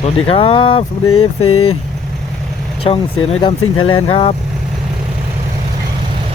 สวัสดีครับ สวัสดีเอฟซีช่องเสียน้อยดำซิ่งไทยแลนด์ครับ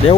เดี๋ยว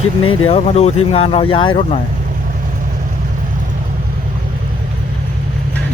คลิปนี้เดี๋ยวมาดูทีมงานเราย้ายรถหน่อย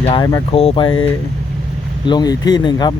ย้ายแมคโครไปลงอีกที่หนึ่งครับ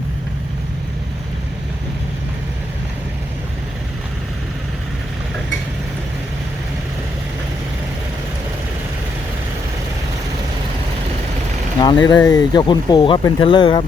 งานนี้ได้เจ้าคุณปู่ครับเป็นเทเลอร์ครับ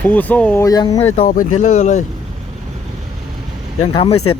ฟูโซยังไม่ได้ต่อเป็นเทเลอร์เลย ยังทำไม่เสร็จ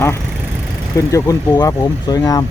อะ ขึ้นเจ้าคุณปู่ครับผมสวยงาม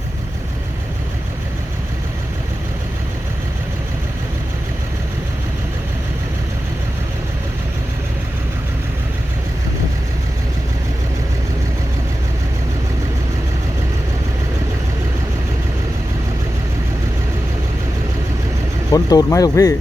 นตูดไหมลูกพี่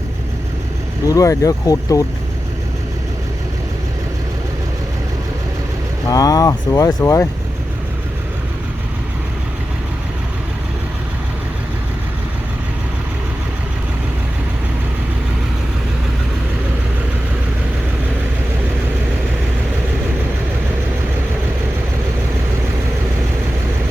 ดูด้วย เดี๋ยวขูดตูดอ้าว สวยสวย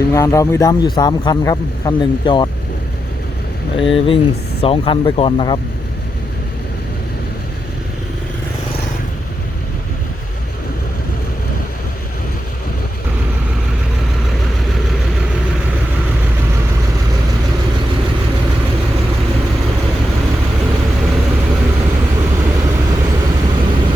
ทีมงานเรามีดำอยู่สามคันครับ คันหนึ่งจอดไปวิ่งสองคันไปก่อนนะครับ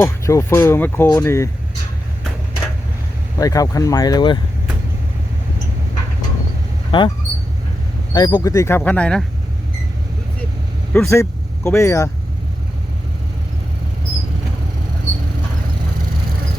อ้โชเฟอร์แมคโครนี่ไปขับคันใหม่เลยเว้ยฮะไอปกติขับคันไหนนะรุ่นสิบโกเบ้เหรอะ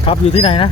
ขับอยู่ที่ไหนนะ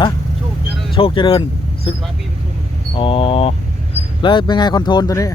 ฮะโชคเจริญโชคเจริญสุดบาปีปทุมอ๋อแล้วเป็นไงคอนโทรลตัวนี้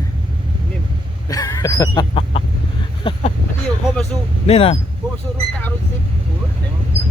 นิ่มที่โคมาสูนี่นะ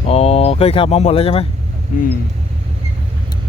อ๋อเคยขับมาหมดแล้วใช่ไหมอืม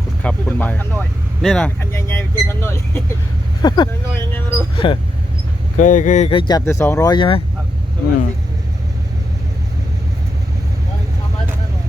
คุณขับคุณใหม่คันหน่อยนี่นะคันใหญ่ๆไปเจอคันหน่อยหน่อยๆยังไงไม่รู้เคยเคยเคยจับแต่สองร้อยใช่ไหมครับประมาณสิบทำอะไรตรงนั้นหน่อย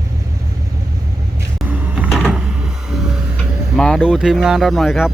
มาดูทีมงานเราหน่อยครับ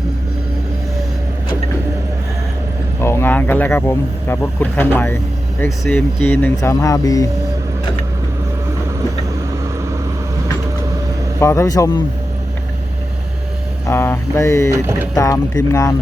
ออกงานกันแล้วครับผมกับรถขุดคันใหม่ XCMG 135B ฝากท่านผู้ชมได้ติดตามทีมงาน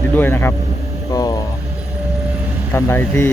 นี้ด้วยนะครับ ก็ท่านใดที่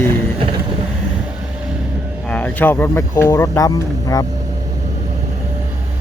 อชอบรถแมคโครรถดำนะครับ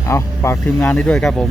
เอาฝากทีมงานนี้ด้วยครับผม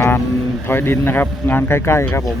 งานทอยดินนะครับ งานใกล้ ๆ ครับผม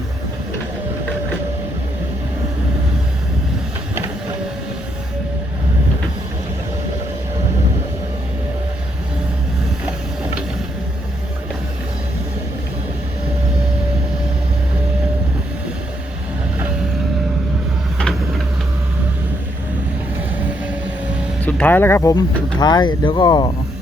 ท้ายแล้วครับผมสุดท้ายเดี๋ยวก็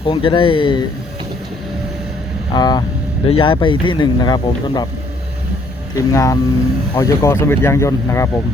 คงจะได้อ่าเดี๋ยวย้ายไปอีกที่หนึ่งนะครับ ผมสำหรับทีมงานอจกสมิทยางยนต์นะครับผม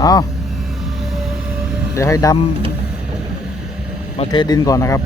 เอาเดี๋ยวให้ดำมาเทดินก่อนนะครับ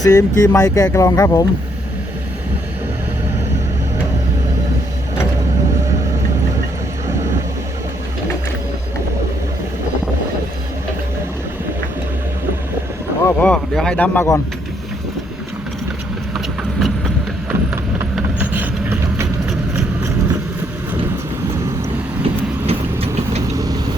เอ็กซีมกีไมค์แกะกล่องครับผมพ่อพ่อเดี๋ยวให้ดำมาก่อน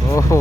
โอ้โห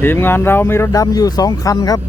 ทีมงานเรามีรถดำอยู่สองคันครับ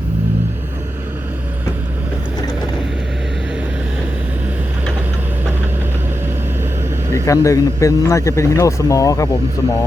อีกคันหนึ่งเป็นน่าจะเป็นฮิโนสมอครับผมสมอ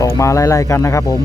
ออกมาไล่ๆกันนะครับผม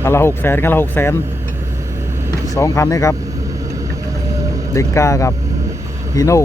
คันละหกแสนคันละหกแสนสองคันนี้ครับเด็กกากับฮีโน่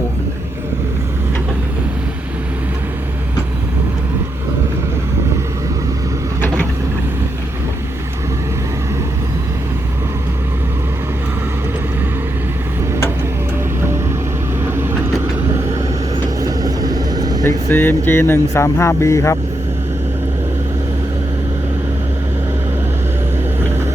เอ็กซีมจีหนึ่งสามห้าบีครับ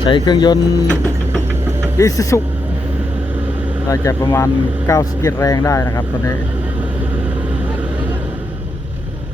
ใช้เครื่องยนต์อิซูซุน่าจะประมาณ 9 สกิลแรงได้นะครับตอนนี้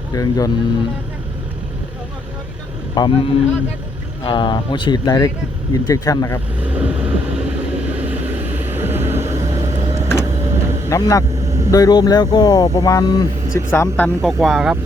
เครื่องยนต์ปั๊มหัวฉีด direct injection นะครับ น้ำหนัก โดยรวมแล้วก็ประมาณ 13 ตันกว่าครับ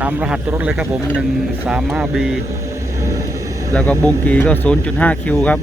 ตามรหัสรถเลยครับผม 135B แล้วก็บุงกีก็ 0.5 คิวครับ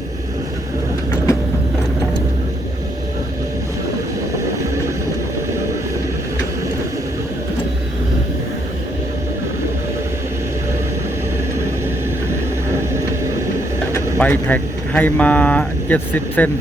ไปแท็กให้มา 70 เซน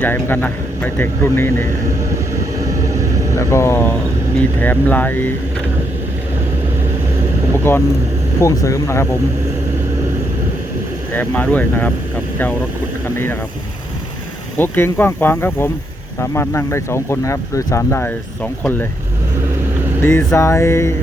ใหญ่เหมือนกันนะไปแท็กรุ่นนี้นี่แล้วก็มีแถมลายอุปกรณ์พ่วงเสริมนะครับผม แถมมาด้วยนะครับ กับเจ้ารถขุดคันนี้นะครับหัวเก่งกว้างขวางครับผมสามารถนั่งได้สองคนนะครับ โดยสารได้สองคนเลย ดีไซน์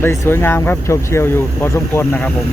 ได้สวยงามครับโฉบเฉียวอยู่พอสมควรนะครับผม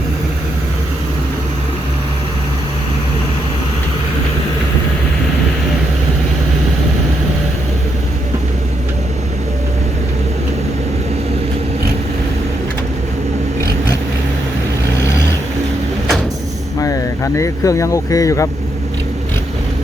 ไม่ คันนี้เครื่องยังโอเคอยู่ครับ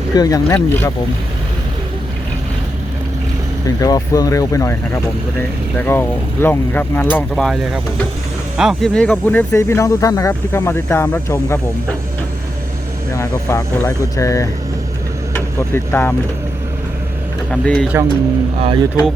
เครื่องยังแน่นอยู่ครับผมเพียงแต่ว่าเฟืองเร็วไปหน่อยนะครับ ผมตัวนี้แต่ก็ล่องครับงานล่องสบายเลยครับผมเอาคลิปนี้ขอบคุณ FC พี่น้องทุกท่านนะครับ ที่เข้ามาติดตามรับชมครับผมยังไงก็ฝากกดไลค์กดแชร์กดติดตามกันที่ช่องอายูทูบ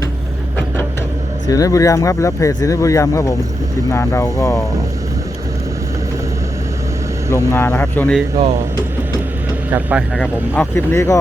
ศิลป์บุรีรัมย์ครับและเพจศิลป์บุรีรัมย์ครับผมทีมงานเราก็ ลงงานแล้วครับ ช่วงนี้ก็จัดไปนะครับผมเอาคลิปนี้ก็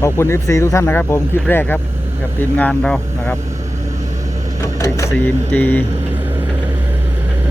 ขอบคุณ FC ทุกท่านนะครับ ผมคลิปแรกครับ กับทีมงานเรานะครับ XCMG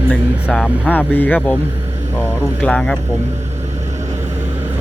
135B ครับผมก็รุ่นกลางครับผม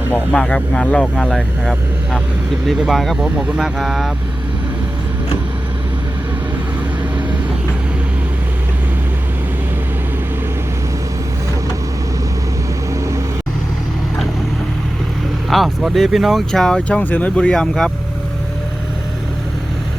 เหมาะมากครับงานลอกงานอะไรนะครับอะคลิปนี้บ๊ายบายครับผมขอบคุณมากครับ อ้าวสวัสดีพี่น้องชาวช่องเสียน้อยบุรีรัมย์ครับ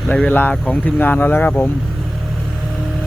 ในเวลาของทีมงานเราแล้วครับผม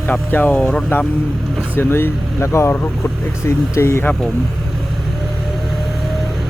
กับเจ้ารถดำเสียนุ้ยแล้วก็รถขุด x อ็ g ครับผม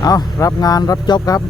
เอารับงานรับจบครับ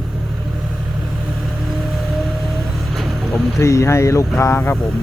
ผมที่ให้ลูกค้าครับผม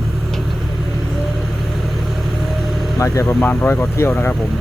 น่าจะประมาณร้อยกว่าเที่ยวนะครับผม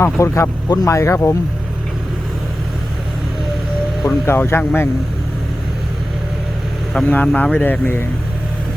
อ้าวคนขับคนใหม่ครับผม คนเก่าช่างแม่งทำงานมาไม่แดกนี่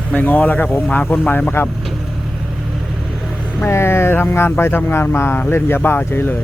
ไม่งอแล้วครับผมหาคนใหม่มาครับ แม่ทำงานไปทำงานมาเล่นยาบ้าเฉยเลย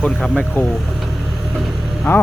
คนขับแมคโครเอา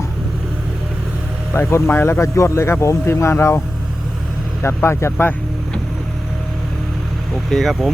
ไปคนใหม่แล้วก็จวดเลยครับผมทีมงานเรา จัดไปจัดไป โอเคครับผม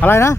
อะไรนะ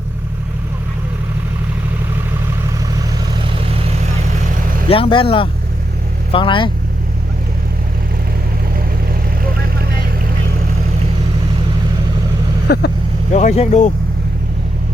ยางแบนเหรอ ฝั่งไหนดูไปข้างในข้างในเดี๋ยวค่อยเช็คดู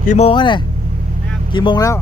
กี่โมงแล้วเนี่ยนะครับกี่โมงแล้ว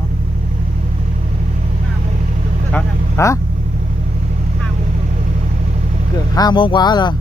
ห้าโมงครึ่งฮะครับฮะห้าโมงครึ่งเกือบห้าโมงกว่าเหรอ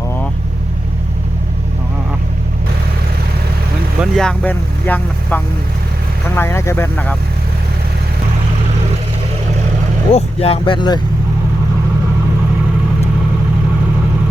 อ๋อเอาเอาเอาเห มือนเหมือนยางแบนยางฝั่งข้างในน่าจะแบนนะครับ โอ้ยางแบนเลย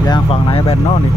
ยางฝั่งไหนแบนเนอะนี่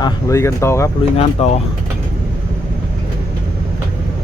อะลุยกันต่อครับลุยงานต่อ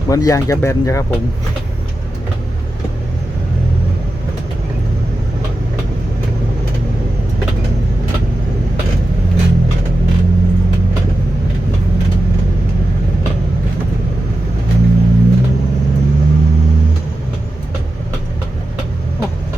เหมือนยางจะแบนใช่ครับผม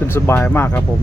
นสบายมากครับผม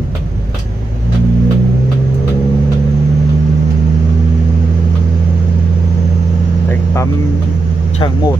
แต่งปั๊มช่างโมด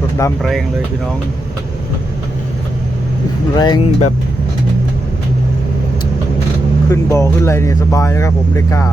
รถดำแรงเลยพี่น้อง แรงแบบ ขึ้นบ่อขึ้นอะไรเนี่ยสบายนะครับผมได้กล้า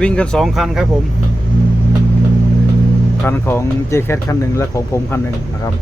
วิ่งกันสองคันครับผม คันของ j c a t คันหนึ่งและของผมคันหนึ่งนะครับ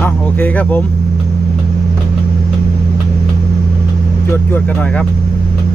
อะโอเคครับผม จวดจวดๆกันหน่อยครับ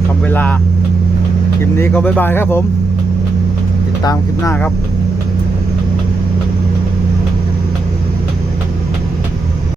ทำเวลา คลิปนี้ก็บ๊ายบายครับผม ติดตามคลิปหน้าครับ